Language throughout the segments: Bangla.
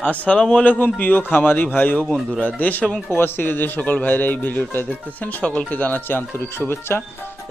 আসসালামু আলাইকুম প্রিয় খামারি ভাই ও বন্ধুরা। দেশ এবং প্রবাস থেকে যে সকল ভাইরা এই ভিডিওটা দেখতেছেন, সকলকে জানাচ্ছি আন্তরিক শুভেচ্ছা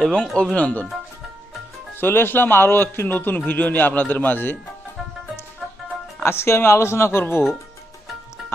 এবং অভিনন্দন। চলে আসলাম আরও একটি নতুন ভিডিও নিয়ে আপনাদের মাঝে। আজকে আমি আলোচনা করব,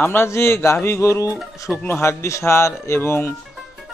আমরা যে গাভী গরু, শুকনো হাড্ডি সার এবং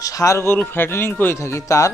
সার গরু ফ্যাটেনিং করে থাকি, তার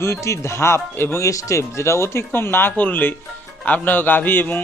দুইটি ধাপ এবং স্টেপ যেটা অতিক্রম না করলে আপনার গাভী এবং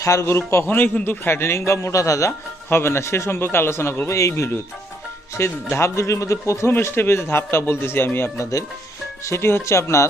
সার গরু কখনোই কিন্তু ফ্যাটেনিং বা মোটা তাজা হবে না। সে সম্পর্কে আলোচনা করব এই ভিডিওতে। সেই ধাপ দুটির মধ্যে প্রথম স্টেপে যে ধাপটা বলতেছি আমি আপনাদের, সেটি হচ্ছে আপনার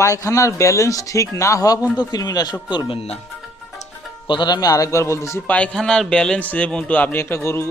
পায়খানার ব্যালেন্স ঠিক না হওয়া পর্যন্ত কৃমিনাশক করবেন না। কথাটা আমি আরেকবার বলতেছি, পায়খানার ব্যালেন্স যে বন্ধু, আপনি একটা গরু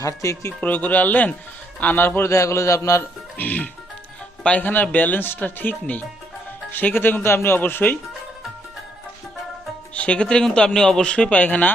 ঘাট থেকে কি প্রয়োগ করে আনলেন, আনার পরে দেখা গেলো যে আপনার পায়খানার ব্যালেন্সটা ঠিক নেই। সেক্ষেত্রে কিন্তু আপনি অবশ্যই সেক্ষেত্রে কিন্তু আপনি অবশ্যই পায়খানা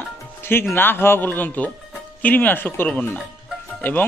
ঠিক না হওয়া পর্যন্ত কৃমিনাশক করবেন না এবং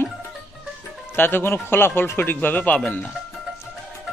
তাতে কোনো ফলাফল সঠিকভাবে পাবেন না।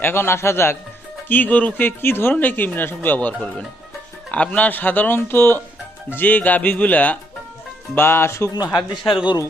এখন আসা যাক, কি গরুকে কি ধরনের কৃমিনাশক ব্যবহার করবেন? আপনার সাধারণত যে গাভীগুলা বা শুকনো হাড্ডিসার গরু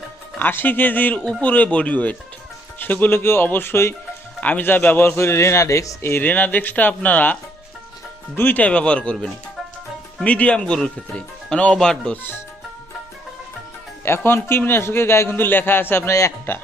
আশি কেজির উপরে বডি ওয়েট সেগুলোকে অবশ্যই আমি যা ব্যবহার করি রেনাডেক্স এই রেনাডেক্সটা আপনারা দুইটা ব্যবহার করবেন। মিডিয়াম গরুর ক্ষেত্রে মানে ওভারডোজ এখন কীটনাশকের গায়ে কিন্তু লেখা আছে আপনার একটা।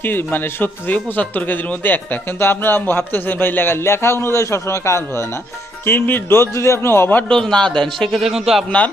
কি মানে সত্তর থেকে পঁচাত্তর কেজির মধ্যে একটা। কিন্তু আপনারা ভাবতেছেন, ভাই, লেখা লেখা অনুযায়ী সবসময় কাজ হয় না। কিমির ডোজ যদি আপনি ওভারডোজ না দেন, সেক্ষেত্রে কিন্তু আপনার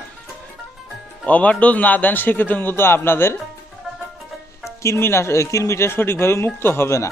ওভারডোজ না দেন, সেক্ষেত্রে কিন্তু আপনাদের কৃমিনাশ কৃমিটা সঠিকভাবে মুক্ত হবে না।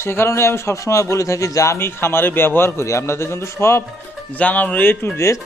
সে কারণে আমি সবসময় বলে থাকি, যা আমি খামারে ব্যবহার করি। আপনাদের কিন্তু সব জানানোর এ টু ডেট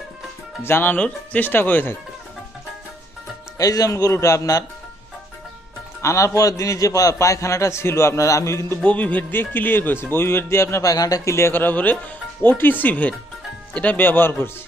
জানানোর চেষ্টা করে থাকি। এই যেমন গরুটা আপনার, আনার পর দিনই যে পায়খানাটা ছিল আপনার, আমি কিন্তু ববি ভেট দিয়ে ক্লিয়ার করেছি। ববি ভেট দিয়ে আপনার পায়খানাটা ক্লিয়ার করার পরে ওটিসি ভেট এটা ব্যবহার করছি।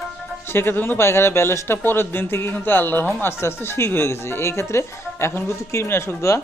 সেক্ষেত্রে কিন্তু পায়খানার ব্যালেন্সটা পরের দিন থেকে কিন্তু আল্লাহ রহম আস্তে আস্তে ঠিক হয়ে গেছে। এই ক্ষেত্রে এখন কিন্তু কৃমিনাশক দেওয়া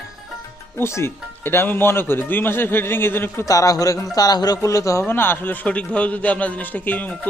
উচিত। এটা আমি মনে করি। দুই মাসের ফিডিং এই জন্য একটু তাড়াহুড়া, কিন্তু তাড়াহুড়া করলে তো হবে না। আসলে সঠিকভাবে যদি আপনার জিনিসটা কৃমিমুক্ত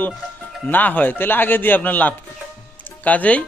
না হয়, তাহলে আগে দিয়ে আপনার লাভ কাজেই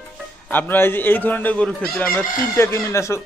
আপনারা এই যে এই ধরনের গরুর ক্ষেত্রে আমরা তিনটা কৃমিনাশক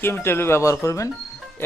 কেমিক্যাল ব্যবহার করবেন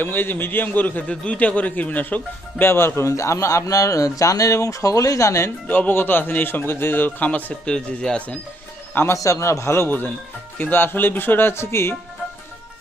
এবং এই যে মিডিয়াম গরুর ক্ষেত্রে দুইটা করে কীটনাশক ব্যবহার করবেন। আমরা আপনার জানেন এবং সকলেই জানেন যে অবগত আছেন এই সম্পর্কে, যে যে খামার সেক্টরে যে যে আছেন, আমার চেয়ে আপনারা ভালো বোঝেন। কিন্তু আসলে বিষয়টা হচ্ছে কি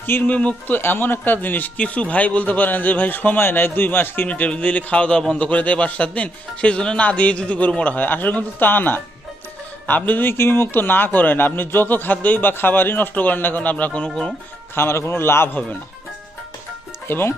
কৃমিমুক্ত এমন একটা জিনিস, কিছু ভাই বলতে পারেন যে, ভাই, সময় নাই, দুই মাস কৃমি টেবিল দিলে খাওয়া দাওয়া বন্ধ করে দেয় পাঁচ সাত দিন সেই জন্য না দিয়ে যদি গরু মোড়া হয়। আসলে কিন্তু তা না। আপনি যদি কৃমিমুক্ত না করেন, আপনি যত খাদ্যই বা খাবারই নষ্ট করেন না কেন, আপনার কোনো কোনো খামারে কোনো লাভ হবে না। এবং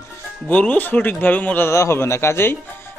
গরু সঠিকভাবে মোটা দাদা হবে না। কাজেই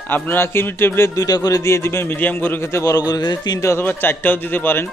আপনারা কৃমি ট্যাবলেট দুইটা করে দিয়ে দিবেন, মিডিয়াম গরুর ক্ষেত্রে, বড় গরুর ক্ষেত্রে তিনটে অথবা চারটাও দিতে পারেন।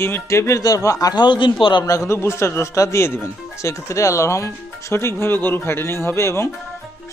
কৃমির ট্যাবলেট দেওয়ার পর আঠারো দিন পর আপনারা কিন্তু বুস্টার ডোজটা দিয়ে দিবেন। সেক্ষেত্রে আল্লাহ রহম সঠিকভাবে গরু ফ্যাটেনিং হবে এবং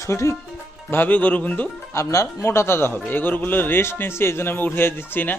সঠিকভাবে গরু কিন্তু আপনার মোটা তাজা হবে। এই গরুগুলো রেস্ট নিচ্ছি এই জন্য আমি উঠিয়ে দিচ্ছি না।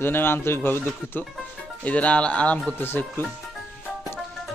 এই জন্য আমি আন্তরিকভাবে দুঃখিত। এদের আর- আরাম করতেছে একটু।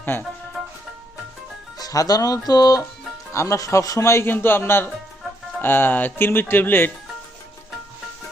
হ্যাঁ। সাধারণত আমরা সবসময় কিন্তু আপনার কৃমির ট্যাবলেট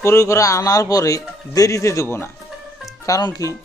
প্রয়োগ করা আনার পরে দেরিতে দেবো না। কারণ কি?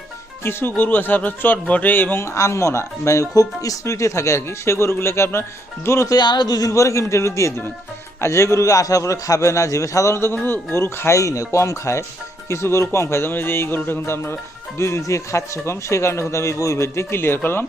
কিছু গরু আছে আপনার চটভটে এবং আনমনা মানে খুব স্পিডে থাকে আর কি। সে গরুগুলোকে আপনার দূরতে আনার দুই দিন পরে কৃমি দিয়ে দিবেন। আর যে গরুকে আসার পরে খাবে না যাবে সাধারণত কিন্তু গরু খায়ই না, কম খায়। কিছু গরু কম খায়, যেমন যে এই গরুটা কিন্তু আমরা দুই দিন থেকে খাচ্ছে কম সেই কারণে কিন্তু আমি বই ভেট দিয়ে ক্লিয়ার করলাম।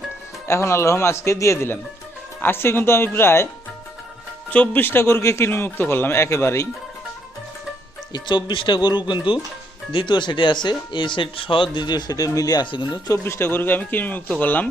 এখন আল্লাহ রহম আজকে দিয়ে দিলাম। আজকে কিন্তু আমি প্রায় চব্বিশটা গরুকে কৃমিমুক্ত করলাম একেবারেই। এই চব্বিশটা গরু কিন্তু দ্বিতীয় সেটে আছে, এই সেট সহ দ্বিতীয় সেটে মিলিয়ে আছে কিন্তু চব্বিশটা গরুকে আমি কৃমিমুক্ত করলাম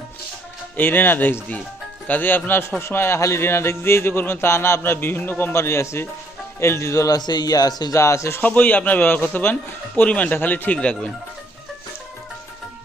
এই রেনাডেক্স দিয়ে। কাজে আপনার সবসময় খালি রেনাডেক্স দিয়েই যে করবেন তা না, আপনার বিভিন্ন কোম্পানি আছে এলডিজল আছে, ইয়া আছে, যা আছে, সবই আপনার ব্যবহার করতে পারেন, পরিমাণটা খালি ঠিক রাখবেন।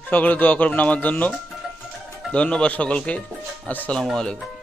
সকলে দোয়া করবেন আমার জন্য। ধন্যবাদ সকলকে। আসসালামু আলাইকুম।